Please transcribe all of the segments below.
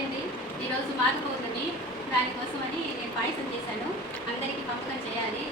అయింది ఈరోజు మాఘ పౌర్ణమి దానికోసమని నేను పాయసం చేశాను. అందరికీ పంపకం చేయాలి.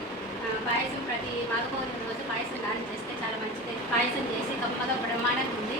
పాయసం ప్రతి మాఘ పౌర్ణమి రోజు పాయసం నాని చేస్తే చాలా మంచిది. పాయసం చేసి గొప్పగా బ్రహ్మాండంగా ఉంది.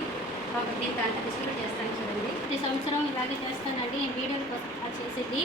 కాబట్టి దాంట్లో డిస్ట్రిబ్యూట్ చేస్తాను చూడండి. ప్రతి సంవత్సరం ఇలాగే చేస్తానండి. నేను వీడియోల కోసం చేసింది చేసేది.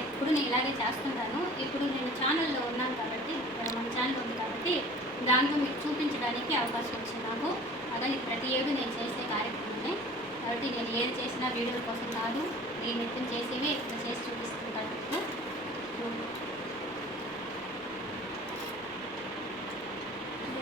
ఎప్పుడు నేను ఇలాగే చేస్తుంటాను. ఇప్పుడు నేను ఛానల్లో ఉన్నాను కాబట్టి మన ఛానల్ ఉంది కాబట్టి దాంట్లో మీకు చూపించడానికి అవకాశం వచ్చింది నాకు అలాగే ప్రతి ఏడు నేను చేసి కాబట్టి నేను ఏది చేసినా వీడియోల కోసం కాదు నేను నిత్యం చేసేవి ఇక్కడ చేసి చూపిస్తుంటాను.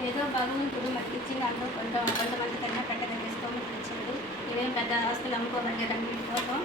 ఏదో భగవంతుడు మనకి ఇచ్చిన దాంట్లో కొంత కొంతమంది కన్నా పెట్టగా చేసుకోమని ఇచ్చాడు ఇవేం పెద్ద ఆస్తులు అమ్ముకోవట్లేదండి కోసం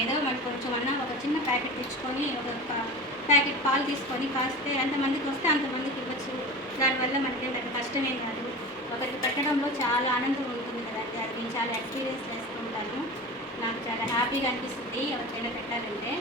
ఏదో మనకు కొంచెం అన్నా ఒక చిన్న ప్యాకెట్ తెచ్చుకొని ఒక ప్యాకెట్ పాలు తీసుకొని కాస్తే ఎంతమందికి వస్తే అంతమందికి ఇవ్వచ్చు. దానివల్ల మనకి పెద్ద కష్టమేం కాదు. ఒకరికి పెట్టడంలో చాలా ఆనందం ఉంటుంది కదండి. అది నేను చాలా ఎక్స్పీరియన్స్ చేస్తూ ఉంటాను. నాకు చాలా హ్యాపీగా అనిపిస్తుంది ఎవరికైనా పెట్టాలంటే.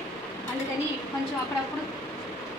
అందుకని కొంచెం అప్పుడప్పుడు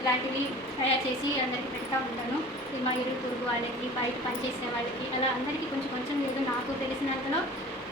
ఇలాంటివి తయారు చేసి అందరికీ పెడతా ఉంటాను. మా ఇరు పొరుగు వాళ్ళకి బయట పనిచేసే వాళ్ళకి అలా అందరికీ కొంచెం కొంచెం ఏదో నాకు తెలిసినంతలో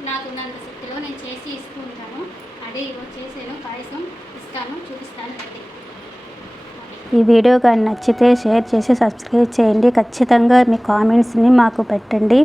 నాకున్నంత శక్తిలో నేను చేసి ఇస్తూ ఉంటాను. అదే ఈరోజు చేసాను పాయసం ఇస్తాను చూపిస్తాను రండి ఈ వీడియో కానీ నచ్చితే షేర్ చేసి సబ్స్క్రైబ్ చేయండి. ఖచ్చితంగా మీ కామెంట్స్ని మాకు పెట్టండి.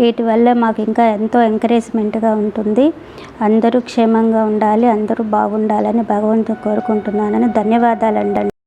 వీటి వల్ల మాకు ఇంకా ఎంతో ఎంకరేజ్మెంట్గా ఉంటుంది. అందరూ క్షేమంగా ఉండాలి అందరూ బాగుండాలని భగవంతుని కోరుకుంటున్నానని ధన్యవాదాలండి.